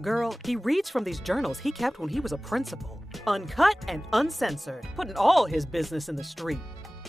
Girl, he reads from these journals he kept when he was a principal. Uncut and uncensored, putting all his business in the street.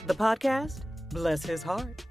The podcast, bless his heart.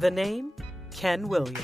The name, Ken Williams.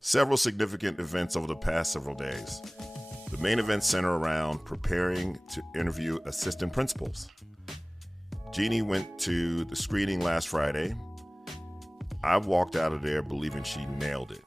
Several significant events over the past several days. The main events center around preparing to interview assistant principals. Jeannie went to the screening last Friday. I walked out of there believing she nailed it.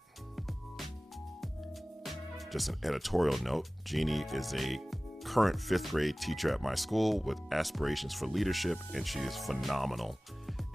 Just an editorial note Jeannie is a current fifth grade teacher at my school with aspirations for leadership, and she is phenomenal.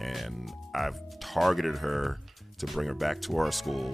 And I've targeted her to bring her back to our school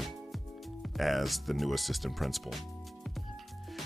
as the new assistant principal.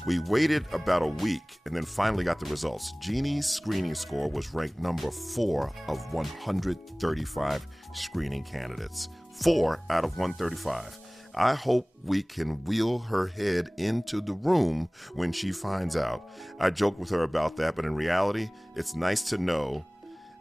We waited about a week and then finally got the results. Jeannie's screening score was ranked number four of 135 screening candidates. Four out of 135. I hope we can wheel her head into the room when she finds out. I joked with her about that, but in reality, it's nice to know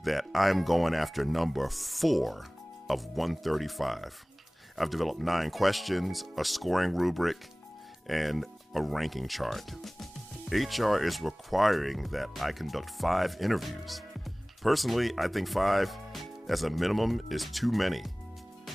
that I'm going after number four of 135. I've developed nine questions, a scoring rubric, and a ranking chart. HR is requiring that I conduct five interviews. Personally, I think five as a minimum is too many.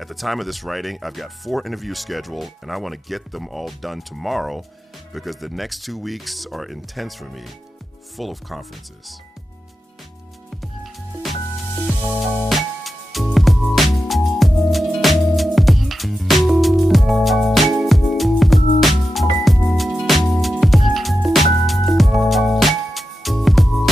At the time of this writing, I've got four interviews scheduled, and I want to get them all done tomorrow because the next two weeks are intense for me, full of conferences.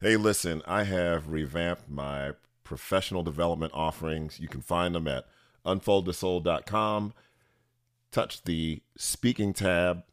Hey, listen, I have revamped my professional development offerings. You can find them at unfoldthesoul.com. Touch the speaking tab.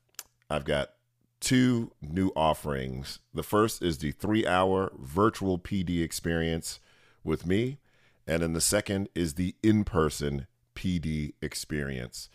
I've got two new offerings. The first is the three hour virtual PD experience with me, and then the second is the in person PD experience.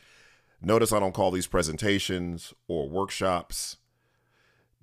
Notice I don't call these presentations or workshops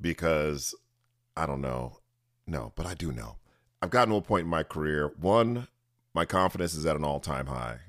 because I don't know. No, but I do know. I've gotten to a point in my career. One, my confidence is at an all time high.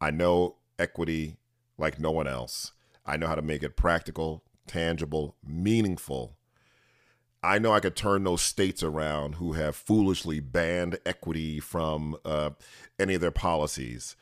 I know equity like no one else. I know how to make it practical, tangible, meaningful. I know I could turn those states around who have foolishly banned equity from uh, any of their policies.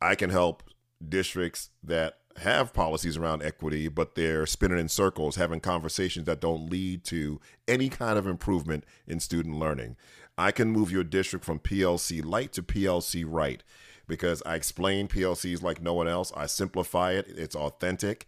I can help districts that have policies around equity, but they're spinning in circles, having conversations that don't lead to any kind of improvement in student learning. I can move your district from PLC light to PLC right because I explain PLCs like no one else. I simplify it, it's authentic.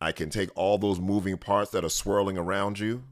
I can take all those moving parts that are swirling around you,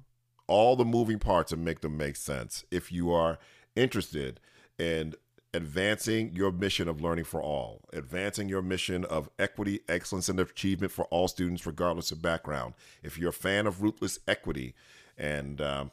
all the moving parts, and make them make sense. If you are interested in advancing your mission of learning for all, advancing your mission of equity, excellence, and achievement for all students, regardless of background. If you're a fan of ruthless equity and um,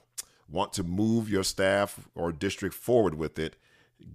want to move your staff or district forward with it,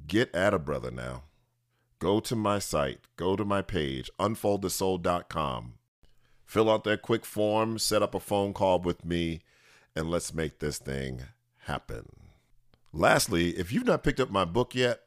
get at a brother now. Go to my site, go to my page, unfoldthesoul.com. Fill out that quick form, set up a phone call with me, and let's make this thing happen. Lastly, if you've not picked up my book yet,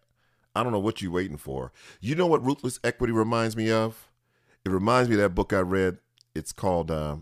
I don't know what you're waiting for. You know what Ruthless Equity reminds me of? It reminds me of that book I read. It's called, uh,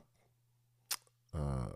uh,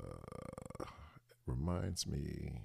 reminds me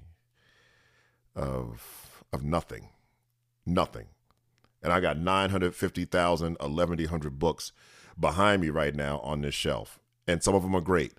of of nothing, nothing. And I got 950,000, 1,100 books behind me right now on this shelf. And some of them are great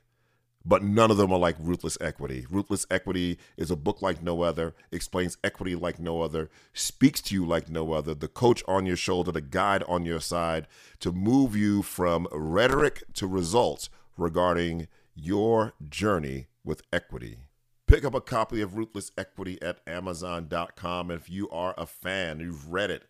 but none of them are like Ruthless Equity. Ruthless Equity is a book like no other, explains equity like no other, speaks to you like no other, the coach on your shoulder, the guide on your side to move you from rhetoric to results regarding your journey with equity. Pick up a copy of Ruthless Equity at Amazon.com. If you are a fan, you've read it,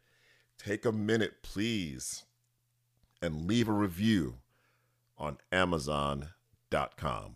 take a minute, please, and leave a review on Amazon.com.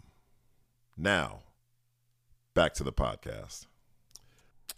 Now, back to the podcast.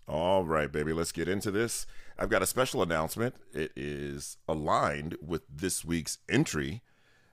All right, baby, let's get into this. I've got a special announcement. It is aligned with this week's entry,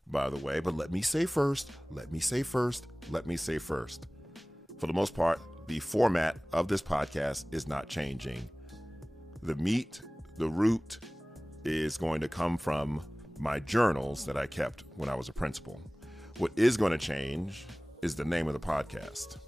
by the way, but let me say first, let me say first, let me say first. For the most part, the format of this podcast is not changing. The meat, the root is going to come from my journals that I kept when I was a principal. What is going to change is the name of the podcast.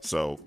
So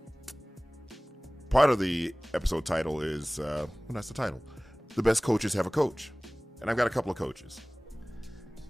part of the episode title is uh, well, that's the title. The best coaches have a coach, and I've got a couple of coaches.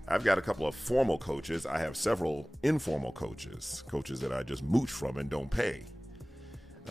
I've got a couple of formal coaches. I have several informal coaches, coaches that I just mooch from and don't pay.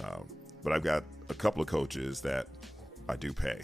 Um, but I've got a couple of coaches that I do pay,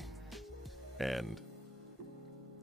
and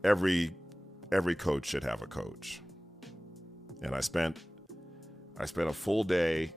every every coach should have a coach. And I spent I spent a full day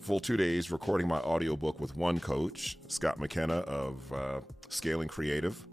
full two days recording my audiobook with one coach, Scott McKenna of uh, Scaling Creative.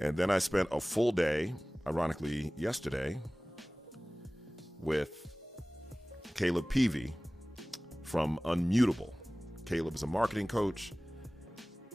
And then I spent a full day, ironically, yesterday, with Caleb Peavy from Unmutable. Caleb is a marketing coach.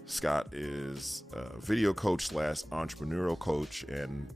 Scott is a video coach slash entrepreneurial coach. And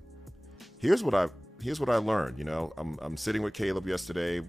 here's what I here's what I learned. You know, I'm I'm sitting with Caleb yesterday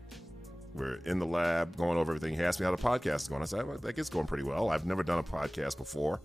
we're in the lab going over everything. He asked me how the podcast is going. I said, well, it's going pretty well. I've never done a podcast before.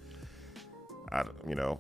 I, you know,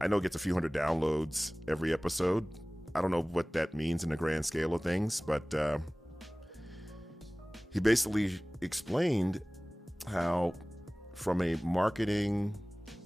I know it gets a few hundred downloads every episode. I don't know what that means in the grand scale of things, but uh, he basically explained how, from a marketing,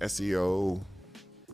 SEO,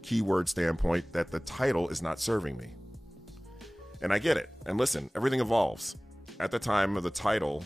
keyword standpoint, that the title is not serving me. And I get it. And listen, everything evolves at the time of the title,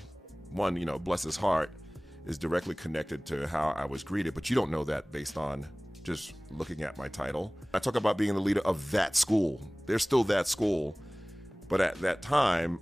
one, you know, bless his heart, is directly connected to how I was greeted, but you don't know that based on just looking at my title. I talk about being the leader of that school. There's still that school, but at that time,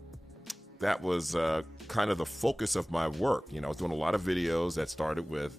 that was uh, kind of the focus of my work. You know, I was doing a lot of videos that started with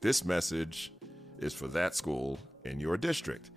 this message is for that school in your district.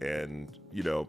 And, you know,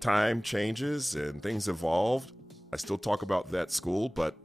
time changes and things evolved. I still talk about that school, but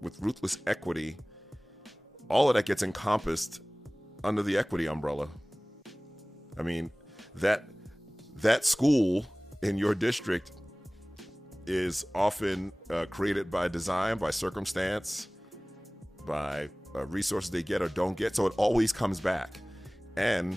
with ruthless equity, all of that gets encompassed under the equity umbrella. I mean, that that school in your district is often uh, created by design, by circumstance, by uh, resources they get or don't get. So it always comes back. And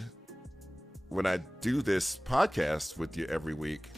when I do this podcast with you every week,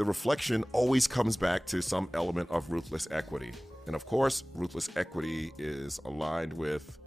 the reflection always comes back to some element of ruthless equity. And of course, ruthless equity is aligned with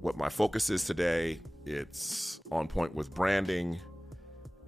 what my focus is today. It's on point with branding.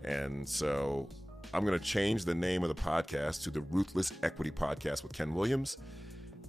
And so I'm going to change the name of the podcast to the Ruthless Equity Podcast with Ken Williams.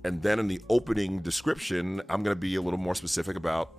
And then in the opening description, I'm going to be a little more specific about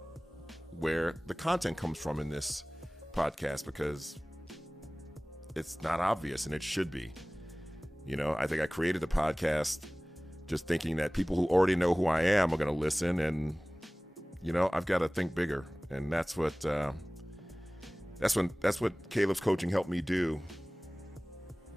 where the content comes from in this podcast because it's not obvious and it should be. You know, I think I created the podcast just thinking that people who already know who I am are going to listen and you know, I've got to think bigger and that's what uh that's when that's what Caleb's coaching helped me do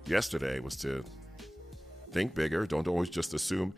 yesterday was to think bigger, don't always just assume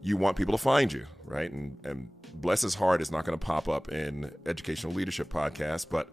you want people to find you, right? And and bless his heart is not going to pop up in educational leadership podcast, but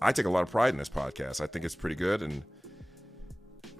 I take a lot of pride in this podcast. I think it's pretty good and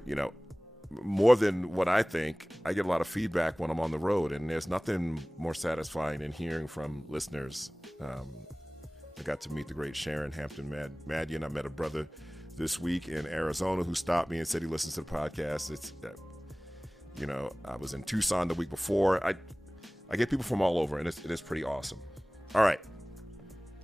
you know, more than what I think, I get a lot of feedback when I'm on the road, and there's nothing more satisfying than hearing from listeners. Um, I got to meet the great Sharon Hampton Mad- Madian. I met a brother this week in Arizona who stopped me and said he listens to the podcast. It's, uh, you know, I was in Tucson the week before. I, I get people from all over, and it's, it is pretty awesome. All right,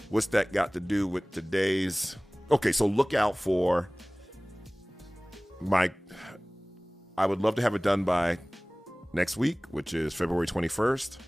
what's that got to do with today's? Okay, so look out for my I would love to have it done by next week, which is February 21st.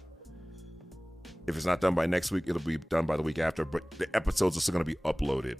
If it's not done by next week, it'll be done by the week after, but the episodes are still going to be uploaded.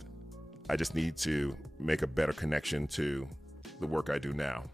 I just need to make a better connection to the work I do now.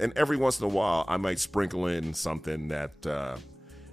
And every once in a while, I might sprinkle in something that uh,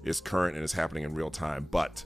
is current and is happening in real time, but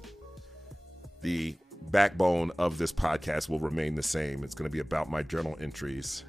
the backbone of this podcast will remain the same. It's going to be about my journal entries.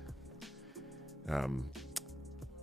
Um,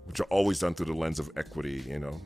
which are always done through the lens of equity. You know,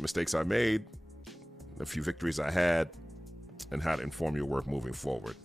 mistakes I made, a few victories I had, and how to inform your work moving forward.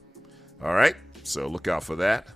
All right, so look out for that.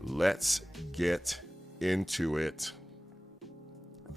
Let's get into it.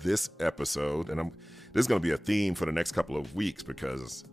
This episode, and I'm this is going to be a theme for the next couple of weeks because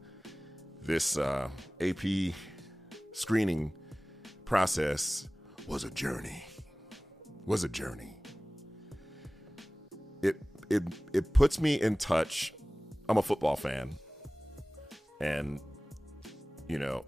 this uh, AP screening process was a journey. Was a journey. It it it puts me in touch. I'm a football fan, and you know,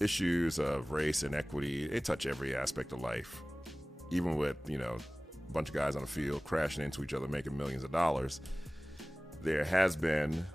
issues of race and equity they touch every aspect of life. Even with you know, a bunch of guys on the field crashing into each other, making millions of dollars. There has been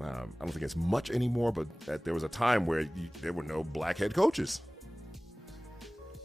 um, I don't think it's much anymore, but there was a time where you, there were no black head coaches.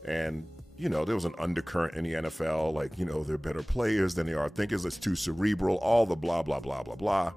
And, you know, there was an undercurrent in the NFL, like, you know, they're better players than they are thinkers. It's too cerebral, all the blah, blah, blah, blah, blah.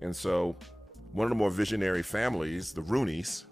And so one of the more visionary families, the Rooneys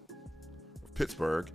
of Pittsburgh,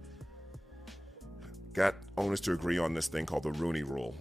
got owners to agree on this thing called the Rooney Rule.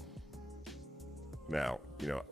Now, you know,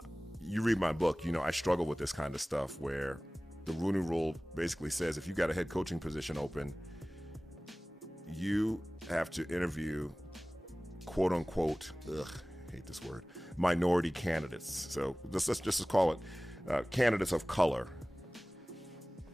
you read my book, you know, I struggle with this kind of stuff where the Rooney Rule basically says if you got a head coaching position open, you have to interview quote unquote, ugh, hate this word, minority candidates. So let's, let's just call it uh, candidates of color.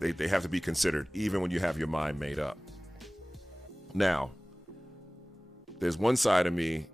They, they have to be considered even when you have your mind made up. Now, there's one side of me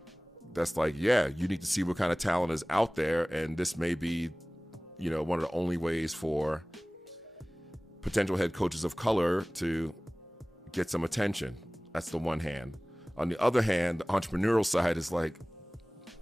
that's like, yeah, you need to see what kind of talent is out there, and this may be, you know, one of the only ways for potential head coaches of color to get some attention. That's the one hand. On the other hand, the entrepreneurial side is like,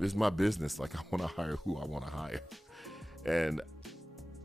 this is my business. Like, I want to hire who I want to hire. And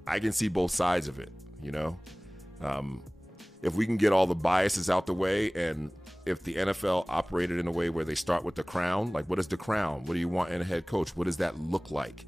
I can see both sides of it, you know? Um, if we can get all the biases out the way and if the NFL operated in a way where they start with the crown, like what is the crown? What do you want in a head coach? What does that look like?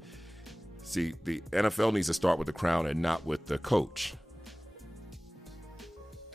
See, the NFL needs to start with the crown and not with the coach.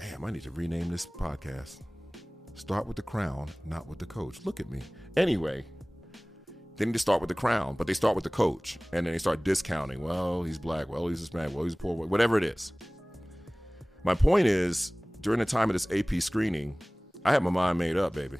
Damn, I need to rename this podcast. Start with the crown, not with the coach. Look at me. Anyway, they need to start with the crown, but they start with the coach. And then they start discounting. Well, he's black. Well, he's Hispanic. Well, he's poor. Whatever it is. My point is, during the time of this AP screening, I had my mind made up, baby.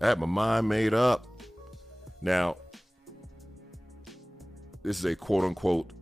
I had my mind made up. Now, this is a quote unquote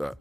uh,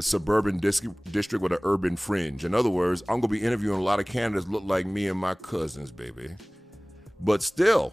suburban dis- district with an urban fringe. In other words, I'm gonna be interviewing a lot of candidates look like me and my cousins, baby. But still,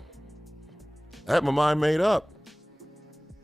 I had my mind made up.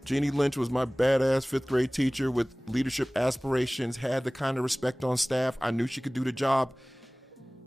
Jeannie Lynch was my badass fifth grade teacher with leadership aspirations, had the kind of respect on staff. I knew she could do the job.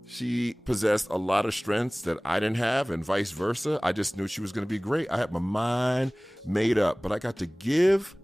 She possessed a lot of strengths that I didn't have, and vice versa. I just knew she was going to be great. I had my mind made up, but I got to give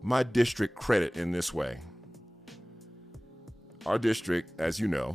my district credit in this way our district, as you know,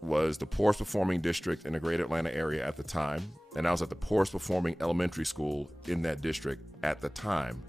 was the poorest performing district in the greater Atlanta area at the time. And I was at the poorest performing elementary school in that district at the time.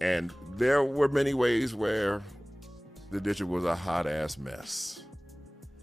And there were many ways where the district was a hot ass mess.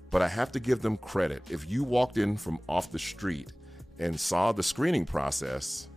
But I have to give them credit. If you walked in from off the street and saw the screening process,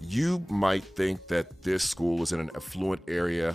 you might think that this school was in an affluent area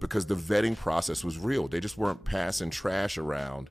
because the vetting process was real. They just weren't passing trash around.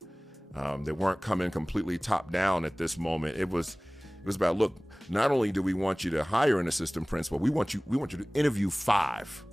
Um, they weren't coming completely top down at this moment. It was it was about look. Not only do we want you to hire an assistant principal, we want you we want you to interview five,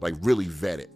like really vet it.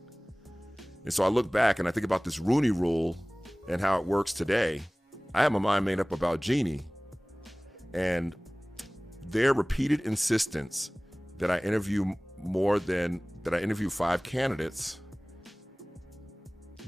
And so I look back and I think about this Rooney Rule and how it works today. I have my mind made up about Jeannie, and their repeated insistence that I interview more than that I interview five candidates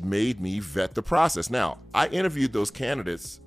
made me vet the process. Now, I interviewed those candidates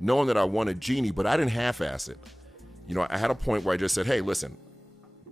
knowing that I wanted Jeannie, but I didn't half ass it. You know, I had a point where I just said, hey, listen,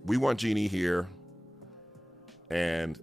we want Jeannie here. And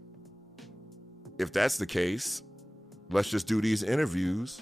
if that's the case, let's just do these interviews.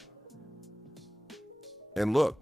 And look,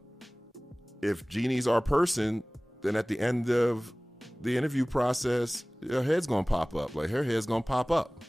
if Jeannie's our person, then at the end of the interview process, her head's gonna pop up. Like her head's gonna pop up.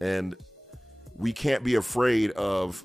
And we can't be afraid of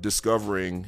discovering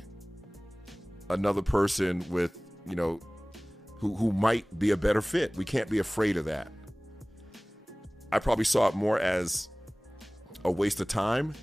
another person with, you know, who, who might be a better fit. We can't be afraid of that. I probably saw it more as a waste of time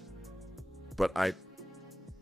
but I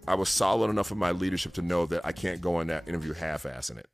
I was solid enough in my leadership to know that I can't go in that interview half-assing it.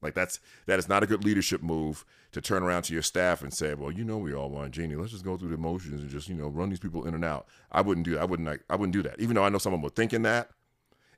Like that's that is not a good leadership move to turn around to your staff and say, "Well, you know, we all want Jeannie. Let's just go through the motions and just you know run these people in and out." I wouldn't do that. I wouldn't. Like, I wouldn't do that. Even though I know someone was thinking that,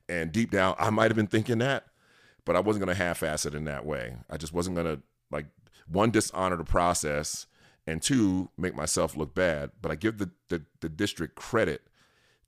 and deep down I might have been thinking that, but I wasn't going to half-ass it in that way. I just wasn't going to like one dishonor the process and two make myself look bad. But I give the the, the district credit.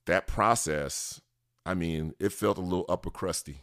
That process, I mean, it felt a little upper crusty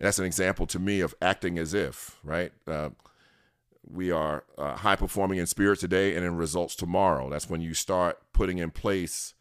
that's an example to me of acting as if, right? Uh, we are uh, high performing in spirit today and in results tomorrow. That's when you start putting in place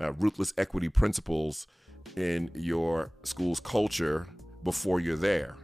uh, ruthless equity principles in your school's culture before you're there.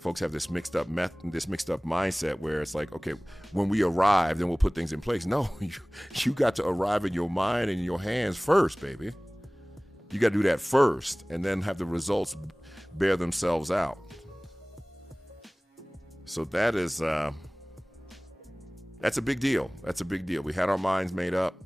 Folks have this mixed up meth- this mixed up mindset where it's like, okay, when we arrive, then we'll put things in place. No, you, you got to arrive in your mind and your hands first, baby. You got to do that first, and then have the results bear themselves out. So that is uh, that's a big deal. That's a big deal. We had our minds made up,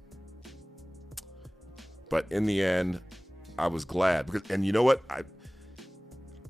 but in the end, I was glad because. And you know what? I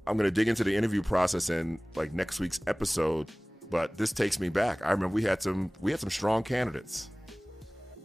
I'm gonna dig into the interview process in like next week's episode. But this takes me back. I remember we had some we had some strong candidates.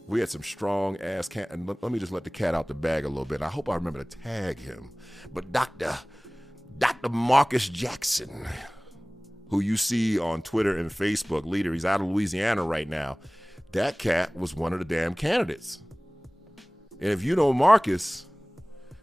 We had some strong ass can. And let, let me just let the cat out the bag a little bit. I hope I remember to tag him. But Doctor Dr. Marcus Jackson, who you see on Twitter and Facebook, leader, he's out of Louisiana right now. That cat was one of the damn candidates. And if you know Marcus,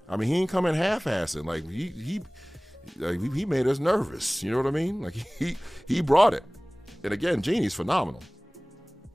I mean, he ain't coming half-assing. Like he he like, he made us nervous. You know what I mean? Like he he brought it. And again, Jeannie's phenomenal,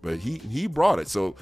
but he he brought it. So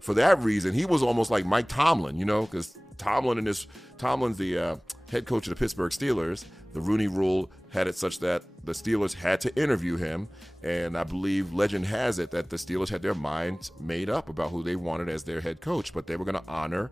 for that reason, he was almost like Mike Tomlin. You know, because Tomlin and his Tomlin's the uh, head coach of the Pittsburgh Steelers. The Rooney Rule had it such that the Steelers had to interview him, and I believe legend has it that the Steelers had their minds made up about who they wanted as their head coach, but they were going to honor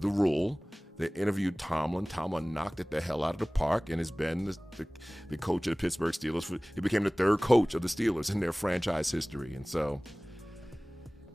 the rule. They interviewed Tomlin. Tomlin knocked it the hell out of the park and has been the, the, the coach of the Pittsburgh Steelers. he became the third coach of the Steelers in their franchise history. And so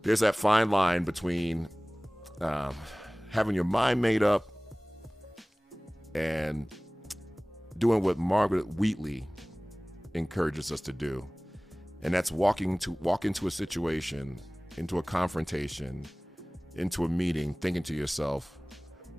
there's that fine line between um, having your mind made up and doing what Margaret Wheatley encourages us to do. And that's walking to walk into a situation, into a confrontation, into a meeting, thinking to yourself,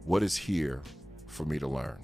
what is here for me to learn?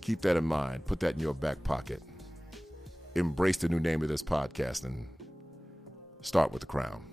Keep that in mind. Put that in your back pocket. Embrace the new name of this podcast and start with the crown.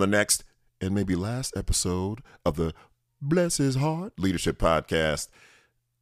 The next and maybe last episode of the Bless His Heart Leadership Podcast.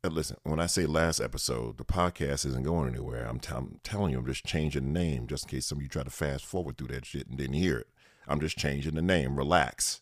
And listen, when I say last episode, the podcast isn't going anywhere. I'm, t- I'm telling you, I'm just changing the name just in case some of you try to fast forward through that shit and didn't hear it. I'm just changing the name. Relax.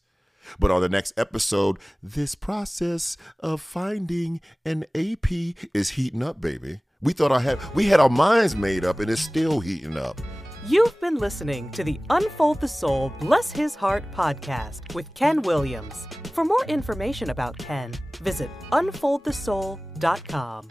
But on the next episode, this process of finding an AP is heating up, baby. We thought I had we had our minds made up and it's still heating up. You've been listening to the Unfold the Soul, Bless His Heart podcast with Ken Williams. For more information about Ken, visit unfoldthesoul.com.